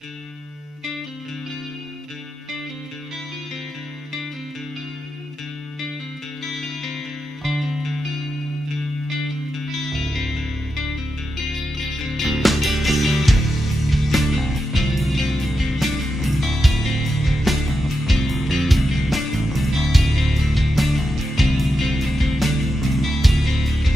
Mm-hmm.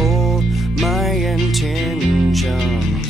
for my intentions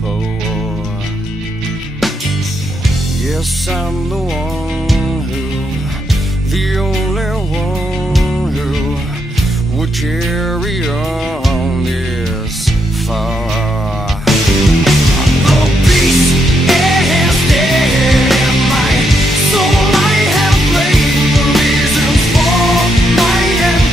poor. Yes, I'm the one who, the only one.